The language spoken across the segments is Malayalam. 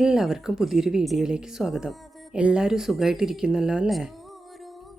എല്ലാവർക്കും പുതിയൊരു വീഡിയോയിലേക്ക് സ്വാഗതം. എല്ലാവരും സുഖമായിട്ടിരിക്കുന്നല്ലോ അല്ലേ?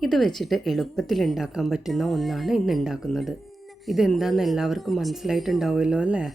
ഇത് വെച്ചിട്ട് എളുപ്പത്തിൽ ഉണ്ടാക്കാൻ പറ്റുന്ന ഒന്നാണ് ഇന്ന് ഉണ്ടാക്കുന്നത് ഇതെന്താന്ന് എല്ലാവർക്കും മനസ്സിലായിട്ടുണ്ടാവുമല്ലോ അല്ലേ?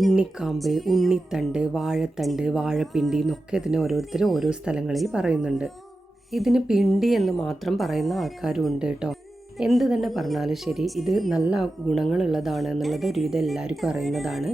ഉണ്ണിക്കാമ്പ് ഉണ്ണിത്തണ്ട് വാഴത്തണ്ട് വാഴപ്പിണ്ടി എന്നൊക്കെ ഇതിന് ഓരോരുത്തരും ഓരോ സ്ഥലങ്ങളിൽ പറയുന്നുണ്ട്. ഇതിന് പിണ്ടി എന്ന് മാത്രം പറയുന്ന ആൾക്കാരും ഉണ്ട് കേട്ടോ. എന്ത് തന്നെ പറഞ്ഞാലും ശരി ഇത് നല്ല ഗുണങ്ങളുള്ളതാണ് എന്നുള്ളത് ഒരുവിധം എല്ലാവർക്കും അറിയുന്നതാണ്.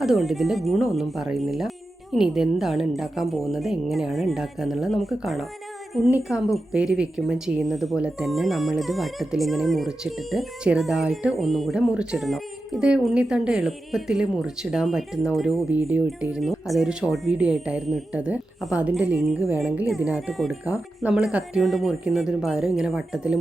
അതുകൊണ്ട് ഇതിന്റെ ഗുണമൊന്നും പറയുന്നില്ല. ഇനി ഇതെന്താണ് ഉണ്ടാക്കാൻ പോകുന്നത് എങ്ങനെയാണ് ഉണ്ടാക്കുക എന്നുള്ളത് നമുക്ക് കാണാം. ഉണ്ണിക്കാമ്പ് ഉപ്പേരി വെക്കുമ്പോൾ ചെയ്യുന്നത് പോലെ തന്നെ നമ്മളിത് വട്ടത്തിൽ ഇങ്ങനെ മുറിച്ചിട്ടിട്ട് ചെറുതായിട്ട് ഒന്നുകൂടെ മുറിച്ചിടണം. ഇത് ഉണ്ണിത്തണ്ട് എളുപ്പത്തിൽ മുറിച്ചിടാൻ പറ്റുന്ന ഒരു വീഡിയോ ഇട്ടിരുന്നു. അതൊരു ഷോർട്ട് വീഡിയോ ആയിട്ടായിരുന്നു ഇട്ടത്. അപ്പോൾ അതിന്റെ ലിങ്ക് വേണമെങ്കിൽ ഇതിനകത്ത് കൊടുക്കാം. നമ്മൾ കത്തി കൊണ്ട് മുറിക്കുന്നതിന് പകരം ഇങ്ങനെ വട്ടത്തിൽ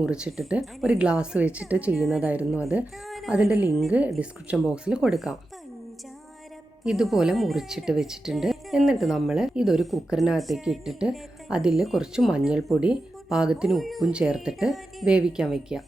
മുറിച്ചിട്ടിട്ട് ഒരു ഗ്ലാസ് വെച്ചിട്ട് ചെയ്യുന്നതായിരുന്നു അത്. അതിന്റെ ലിങ്ക് ഡിസ്ക്രിപ്ഷൻ ബോക്സിൽ കൊടുക്കാം. ഇതുപോലെ മുറിച്ചിട്ട് വെച്ചിട്ടുണ്ട്. എന്നിട്ട് നമ്മൾ ഇതൊരു കുക്കറിനകത്തേക്ക് ഇട്ടിട്ട് അതിൽ കുറച്ച് മഞ്ഞൾപ്പൊടി പാകത്തിന് ഉപ്പും ചേർത്തിട്ട് വേവിക്കാൻ വെക്കുക.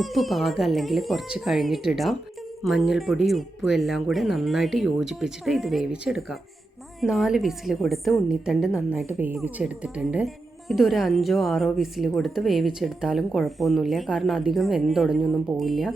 ഉപ്പ് പാകം അല്ലെങ്കിൽ കുറച്ച് കഴിഞ്ഞിട്ടിടാം. മഞ്ഞൾപ്പൊടി ഉപ്പും എല്ലാം കൂടെ നന്നായിട്ട് യോജിപ്പിച്ചിട്ട് ഇത് വേവിച്ചെടുക്കാം. നാല് വിസിൽ കൊടുത്ത് ഉണ്ണിത്തണ്ട് നന്നായിട്ട് വേവിച്ചെടുത്തിട്ടുണ്ട്. ഇതൊരു അഞ്ചോ ആറോ വിസിൽ കൊടുത്ത് വേവിച്ചെടുത്താലും കുഴപ്പമൊന്നുമില്ല. കാരണം അധികം വെന്തുടഞ്ഞൊന്നും പോവില്ല.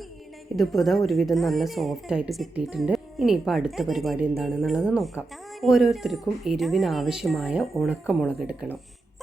ഇതിപ്പോൾ ഇതാ ഒരുവിധം നല്ല സോഫ്റ്റായിട്ട് കിട്ടിയിട്ടുണ്ട്. ഇനിയിപ്പോൾ അടുത്ത പരിപാടി എന്താണെന്നുള്ളത് നോക്കാം. ഓരോരുത്തർക്കും എരിവിനാവശ്യമായ ഉണക്കമുളക് എടുക്കണം.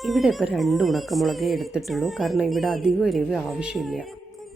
ഇവിടെ ഇപ്പോൾ രണ്ട് ഉണക്കമുളകേ എടുത്തിട്ടുള്ളൂ. കാരണം ഇവിടെ അധികം എരിവ് ആവശ്യമില്ല.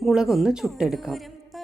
മുളകൊന്ന് ചുട്ടെടുക്കാം.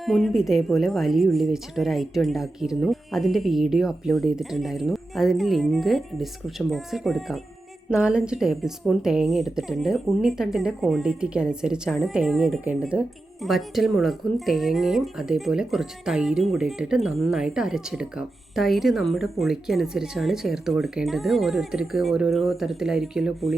മുൻപ് ഇതേപോലെ വലിയ ഉള്ളി വെച്ചിട്ട് ഒരു ഐറ്റം ഉണ്ടാക്കിയിരുന്നു. അതിന്റെ വീഡിയോ അപ്ലോഡ് ചെയ്തിട്ടുണ്ടായിരുന്നു. അതിന്റെ ലിങ്ക് ഡിസ്ക്രിപ്ഷൻ ബോക്സിൽ കൊടുക്കാം. നാലഞ്ച് ടേബിൾ സ്പൂൺ തേങ്ങ എടുത്തിട്ടുണ്ട്. ഉണ്ണിത്തണ്ടിന്റെ ക്വാണ്ടിറ്റിക്ക് അനുസരിച്ചാണ് തേങ്ങ എടുക്കേണ്ടത്. വറ്റൽ മുളകും തേങ്ങയും അതേപോലെ കുറച്ച് തൈരും കൂടി ഇട്ടിട്ട് നന്നായിട്ട് അരച്ചെടുക്കാം. തൈര് നമ്മുടെ പുളിക്ക് അനുസരിച്ചാണ് ചേർത്ത് കൊടുക്കേണ്ടത്. ഓരോരുത്തർക്ക് ഓരോരോ തരത്തിലായിരിക്കുമല്ലോ പുളി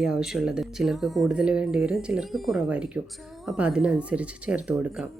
ആവശ്യമുള്ളത്. ചിലർക്ക് കൂടുതൽ വേണ്ടിവരും ചിലർക്ക് കുറവായിരിക്കും. അപ്പോൾ അതിനനുസരിച്ച് ചേർത്ത് കൊടുക്കാം.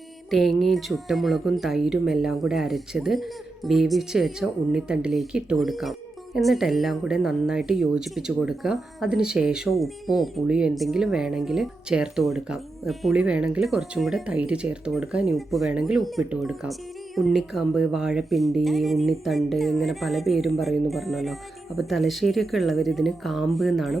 തേങ്ങയും ചുട്ടമുളകും തൈരും എല്ലാം കൂടെ അരച്ചത് വേവിച്ച് വെച്ച ഉണ്ണിത്തണ്ടിലേക്ക് ഇട്ട് കൊടുക്കാം. എന്നിട്ട് എല്ലാം കൂടെ നന്നായിട്ട് യോജിപ്പിച്ച് കൊടുക്കുക. അതിനുശേഷം ഉപ്പോ പുളിയോ എന്തെങ്കിലും വേണമെങ്കിൽ ചേർത്ത് കൊടുക്കാം. പുളി വേണമെങ്കിൽ കുറച്ചും കൂടെ തൈര് ചേർത്ത് കൊടുക്കാം. ഇനി ഉപ്പ് വേണമെങ്കിൽ ഉപ്പിട്ട് കൊടുക്കാം. ഉണ്ണിക്കാമ്പ് വാഴപ്പിണ്ടി ഉണ്ണിത്തണ്ട് ഇങ്ങനെ പല പേരും പറയുന്നു പറഞ്ഞല്ലോ. അപ്പോൾ തലശ്ശേരിയൊക്കെ ഉള്ളവർ ഇതിന് കാമ്പ് എന്നാണ്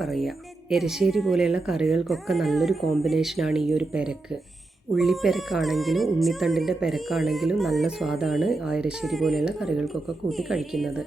പറയുക. എരശ്ശേരി പോലെയുള്ള കറികൾക്കൊക്കെ നല്ലൊരു കോമ്പിനേഷനാണ് ഈ ഒരു പെരക്ക്. ഉള്ളിപ്പെരക്കാണെങ്കിലും ഉണ്ണിത്തണ്ടിന്റെ പെരക്കാണെങ്കിലും നല്ല സ്വാദാണ് ആ എരശ്ശേരി പോലെയുള്ള കറികൾക്കൊക്കെ കൂട്ടി കഴിക്കുന്നത്.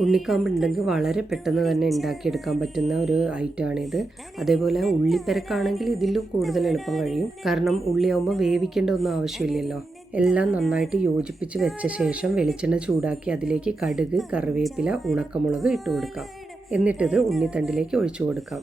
ഉണ്ണിക്കാമ്പ് ഉണ്ടെങ്കിൽ വളരെ പെട്ടെന്ന് തന്നെ ഉണ്ടാക്കിയെടുക്കാൻ പറ്റുന്ന ഒരു ഐറ്റമാണിത്. അതേപോലെ ഉള്ളിപ്പരക്കാണെങ്കിൽ ഇതിലും കൂടുതൽ എളുപ്പം കഴിയും. കാരണം ഉള്ളിയാവുമ്പോൾ വേവിക്കേണ്ട ഒന്നും ആവശ്യമില്ലല്ലോ. എല്ലാം നന്നായിട്ട് യോജിപ്പിച്ച് വെച്ച ശേഷം വെളിച്ചെണ്ണ ചൂടാക്കി അതിലേക്ക് കടുക് കറിവേപ്പില ഉണക്കമുളക് ഇട്ട് കൊടുക്കാം. എന്നിട്ടിത് ഉണ്ണിത്തണ്ടിലേക്ക് ഒഴിച്ചു കൊടുക്കാം.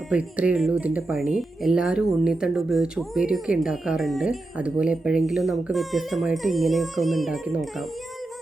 അപ്പോൾ ഇത്രയേ ഉള്ളൂ ഇതിന്റെ പണി. എല്ലാവരും ഉണ്ണിത്തണ്ട് ഉപയോഗിച്ച് ഉപ്പേരിയൊക്കെ ഉണ്ടാക്കാറുണ്ട്. അതുപോലെ എപ്പോഴെങ്കിലും നമുക്ക് വ്യത്യസ്തമായിട്ട് ഇങ്ങനെയൊക്കെ ഒന്ന് ഉണ്ടാക്കി നോക്കാം.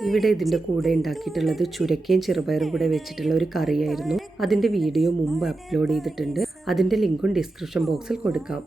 ഇവിടെ ഇതിന്റെ കൂടെ ഉണ്ടാക്കിയിട്ടുള്ളത് ചുരക്കയും ചെറുപയറും കൂടെ വെച്ചിട്ടുള്ള ഒരു കറിയായിരുന്നു. അതിന്റെ വീഡിയോ മുമ്പ് അപ്ലോഡ് ചെയ്തിട്ടുണ്ട്. അതിന്റെ ലിങ്കും ഡിസ്ക്രിപ്ഷൻ ബോക്സിൽ കൊടുക്കാം.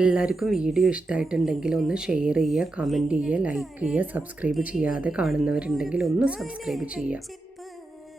എല്ലാവർക്കും വീഡിയോ ഇഷ്ടമായിട്ടുണ്ടെങ്കിൽ ഒന്ന് ഷെയർ ചെയ്യുക കമന്റ് ചെയ്യുക ലൈക്ക് ചെയ്യുക സബ്സ്ക്രൈബ് ചെയ്യാതെ കാണുന്നവരുണ്ടെങ്കിൽ ഒന്ന് സബ്സ്ക്രൈബ് ചെയ്യുക.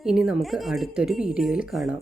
ഇനി നമുക്ക് അടുത്തൊരു വീഡിയോയിൽ കാണാം.